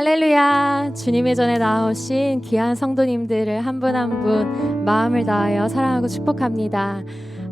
할렐루야. 주님의 전에 나오신 귀한 성도님들을 한 분 한 분 마음을 다하여 사랑하고 축복합니다.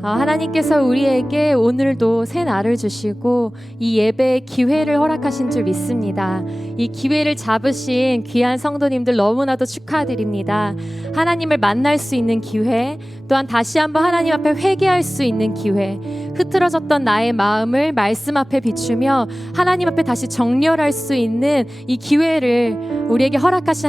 어, 하나님께서 우리에게 오늘도 새 날을 주시고 이 예배의 기회를 허락하신 줄 믿습니다. 이 기회를 잡으신 귀한 성도님들 너무나도 축하드립니다. 하나님을 만날 수 있는 기회, 또한 다시 한번 하나님 앞에 회개할 수 있는 기회, 흐트러졌던 나의 마음을 말씀 앞에 비추며 하나님 앞에 다시 정렬할 수 있는 이 기회를 우리에게 허락하신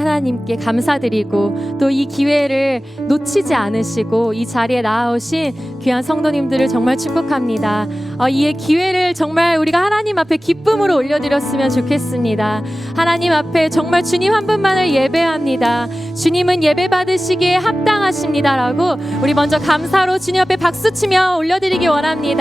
하나님께 감사드리고 또 이 기회를 놓치지 않으시고 이 자리에 나오신 귀한 성도님들을 정말 축복합니다. 어, 이 기회를 정말 우리가 하나님 앞에 기쁨으로 올려드렸으면 좋겠습니다. 하나님 앞에 정말 주님 한 분만을 예배합니다. 주님은 예배 받으시기에 합당하십니다라고 우리 먼저 감사로 주님 앞에 박수 치며 올려드리기 원합니다.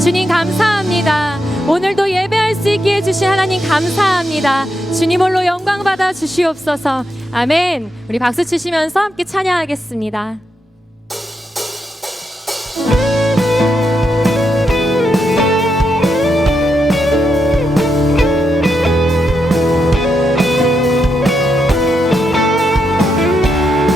주님 감사합니다. 오늘도 예배할 수 있게 해주신 하나님 감사합니다. 주님 홀로 영광 받아 주시옵소서. 아멘. 우리 박수 치시면서 함께 찬양하겠습니다.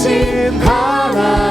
하신 하나님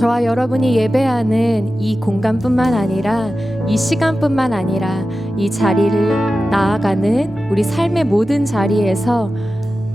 저와 여러분이 예배하는 이 공간뿐만 아니라 이 시간뿐만 아니라 이 자리를 나아가는 우리 삶의 모든 자리에서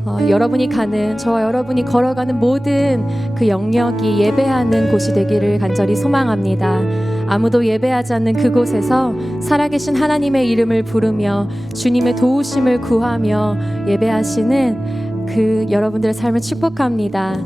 어, 여러분이 가는 저와 여러분이 걸어가는 모든 그 영역이 예배하는 곳이 되기를 간절히 소망합니다. 아무도 예배하지 않는 그곳에서 살아계신 하나님의 이름을 부르며 주님의 도우심을 구하며 예배하시는 그 여러분들의 삶을 축복합니다.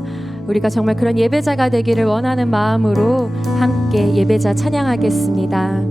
우리가 정말 그런 예배자가 되기를 원하는 마음으로 함께 예배자 찬양하겠습니다.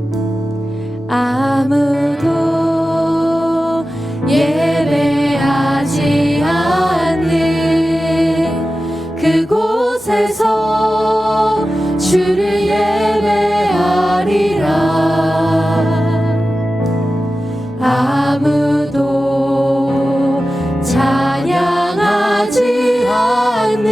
아무도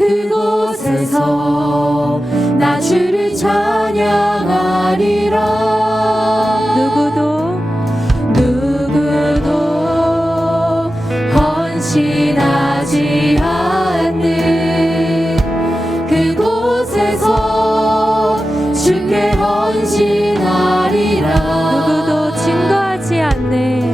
그곳에서 나 주를 찬양하리라.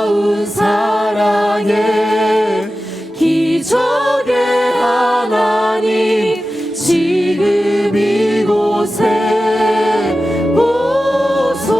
놀라운 사랑에 기적의 하나님 지금 이곳에 오소서.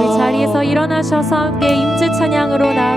우리 자리에서 일어나셔서 함께 임재 찬양으로 나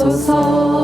하소서.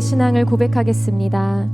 신앙을 고백하겠습니다.